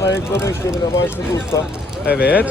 Yağına ekleme işlemine başladı usta. Evet.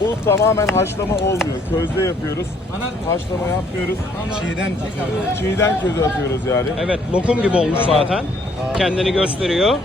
Bu tamamen haşlama olmuyor. Közde yapıyoruz. Haşlama yapmıyoruz. Çiğden. Çiğden köze atıyoruz yani. Evet lokum gibi olmuş zaten. Kendini gösteriyor.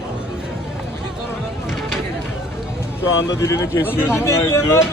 Şu anda dilini kesiyor. Dilini ayıklıyor.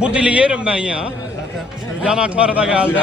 Bu dili yerim ben ya. Yanakları da geldi.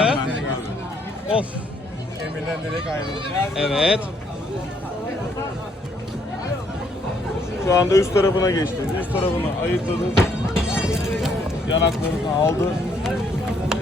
Of. Emirden direkt ayrıldı. Evet. Şu anda üst tarafına geçti. Üst tarafını ayıkladı. Yanaklarını aldı.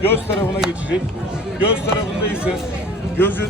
Göz tarafına geçecek. Göz tarafında ise gözün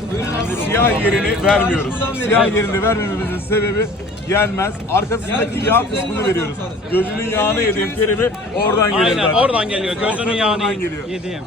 siyah yerini vermiyoruz. Siyah yerini vermememizin sebebi gelmez. Arkasındaki yağ kısmını veriyoruz. Gözünün yağını yediğim terimi oradan geliyor. Aynen zaten. oradan geliyor. Gözünün yağını geliyor. yediğim.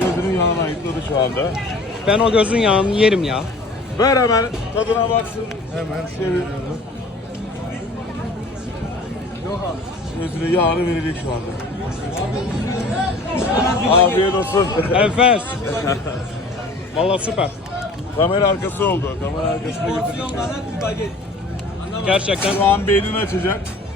Gözünün yağını ayıkladı şu anda. Ben o gözün yağını yerim ya. Ver hemen tadına baksın. Hemen şöyle. Gözüne yağını verecek şu anda. Afiyet olsun. Enfes. Vallahi süper. Kamera arkası oldu. Kamera arkasına getirdik. Gerçekten Şu an beynini açacak.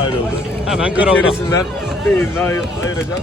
Ayrıldı. hemen kırıldı. İçerisinden beynini ayır, ayıracak.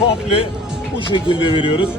Komple bu şekilde veriyoruz.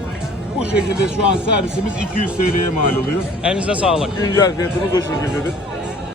Bu şekilde şu an servisimiz 200 TL'ye mal oluyor. Elinize sağlık. Güncel fiyatımız o şekildedir.